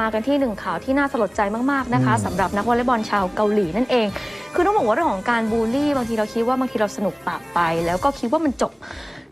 มากันที่หนึ่งข่าวที่น่าสลดใจมากๆนะคะอืมสำหรับนักวอลเลย์บอลชาวเกาหลีนั่นเอง คือต้องบอกว่าเรื่องของการบูลลี่บางทีเราคิดว่าบางทีเราสนุกปากไป แล้วก็คิดว่ามันจบ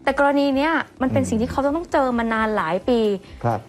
แต่กรณีเนี้ยมันเป็นสิ่งที่เขาต้องเจอมานานหลายปีครับ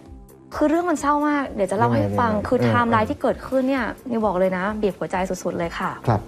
คือเรื่องมันเศร้ามาก เดี๋ยวจะเล่าให้ฟังยังไงคือเออไทม์ไลน์ที่เกิดขึ้นเนี่ยนิวบอกเลยนะบีบหัวใจสุดๆเลยค่ะ ครับ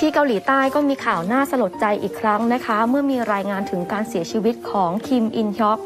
ที่เกาหลีใต้ก็มีข่าวน่าสลดใจอีกครั้งนะคะ เมื่อมีรายงานถึงการเสียชีวิตของคิมอินฮยอก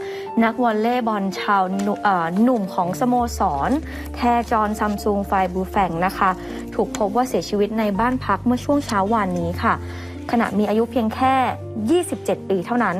นักวอลเลย์บอลชาวหนุ่มของสโมสร แทจอนซัมซุงไฟบูแฟงนะคะ ถูกพบว่าเสียชีวิตในบ้านพักเมื่อช่วงเช้าวานนี้ค่ะ ขณะมีอายุเพียงแค่ 27 ปีเท่านั้น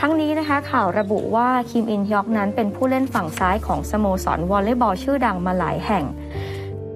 ทั้งนี้นะคะข่าวระบุว่าคิมอินฮยอกนั้นเป็นผู้เล่นฝั่งซ้ายของสโมสรวอลเลย์บอลชื่อดังมาหลายแห่ง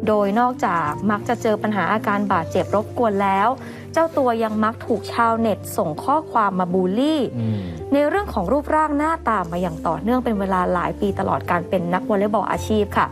โดยนอกจากมักจะเจอปัญหาอาการบาดเจ็บรบกวนแล้ว เจ้าตัวยังมักถูกชาวเน็ตส่งข้อความมาบูลลี่อืมในเรื่องของรูปร่างหน้าตามาอย่างต่อเนื่องเป็นเวลาหลายปีตลอดการเป็นนักวอลเลย์บอลอาชีพค่ะ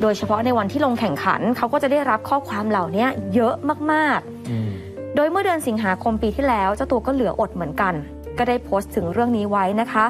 โดยเฉพาะในวันที่ลงแข่งขันเขาก็จะได้รับข้อความเหล่านี้เยอะมากๆอืมโดยเมื่อเดือนสิงหาคมปีที่แล้ว เจ้าตัวก็เหลืออดเหมือนกัน ก็ได้โพสต์ถึงเรื่องนี้ไว้นะคะ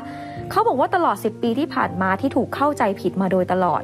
เขาบอกว่าตลอด 10 ปีที่ผ่านมาที่ถูกเข้าใจผิดมาโดยตลอด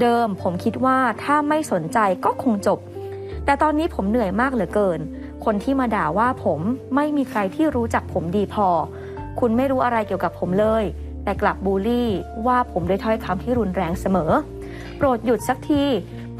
เดิมผมคิดว่าถ้าไม่สนใจก็คงจบ แต่ตอนนี้ผมเหนื่อยมากเหลือเกิน คนที่มาด่าว่าผมไม่มีใครที่รู้จักผมดีพอ คุณไม่รู้อะไรเกี่ยวกับผมเลย แต่กลับบูลลี่ว่าผมด้วยถ้อยคำที่รุนแรงเสมอ โปรดหยุดสักที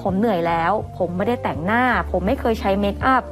ผมเหนื่อยแล้ว ผมไม่ได้แต่งหน้า ผมไม่เคยใช้เมคอัพ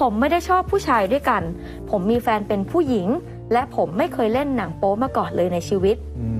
ผมไม่ได้ชอบผู้ชายด้วยกัน ผมมีแฟนเป็นผู้หญิง และผมไม่เคยเล่นหนังโป๊มาก่อนเลยในชีวิตอืม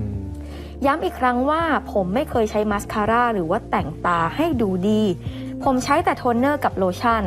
ย้ำอีกครั้งว่าผมไม่เคยใช้มาสคาร่าหรือว่าแต่งตาให้ดูดี ผมใช้แต่โทนเนอร์กับโลชั่น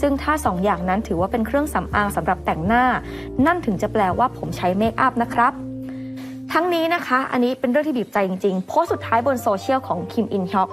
ซึ่งถ้าสองอย่างนั้นถือว่าเป็นเครื่องสำอางสำหรับแต่งหน้า นั่นถึงจะแปลว่าผมใช้เมคอัพนะครับทั้งนี้นะคะ อันนี้เป็นเรื่องที่บีบใจจริงๆ โพสต์สุดท้ายบนโซเชียลของคิมอินฮยอก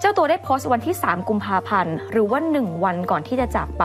เจ้าตัวได้โพสต์วันที่ 3 กุมภาพันธ์ หรือว่า 1 วันก่อนที่จะจากไป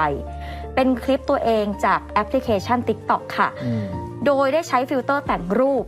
เป็นคลิปตัวเองจากแอปพลิเคชัน TikTok ค่ะอืมโดยได้ใช้ฟิลเตอร์แต่งรูป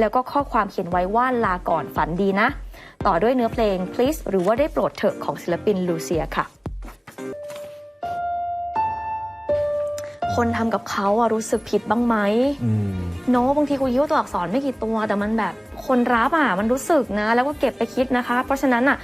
แล้วก็ข้อความเขียนไว้ว่าลาก่อนฝันดีนะ ต่อด้วยเนื้อเพลง please หรือว่าได้โปรดเถอะของศิลปินลูเซียค่ะ คนทำกับเขาอะรู้สึกผิดบ้างไหมอืมโน้บางทีกูยิ้วตัวอักษรไม่กี่ตัว แต่มันแบบคนรับอะมันรู้สึกนะ แล้วก็เก็บไปคิดนะคะ เพราะฉะนั้นอะ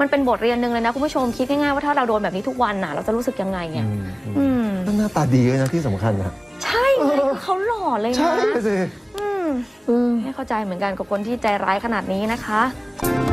มันเป็นบทเรียนหนึ่งเลยนะคุณผู้ชมคิดง่ายๆว่าถ้าเราโดนแบบนี้ทุกวันน่ะ เราจะรู้สึกยังไงอือะมอืมอืมแล้วหน้าตาดีด้วยนะที่สำคัญนะใช่ไงคือเขาหล่อเลยใช่นะสิอืมเออ ไม่เข้าใจเหมือนกันกับคนที่ใจร้ายขนาดนี้นะคะ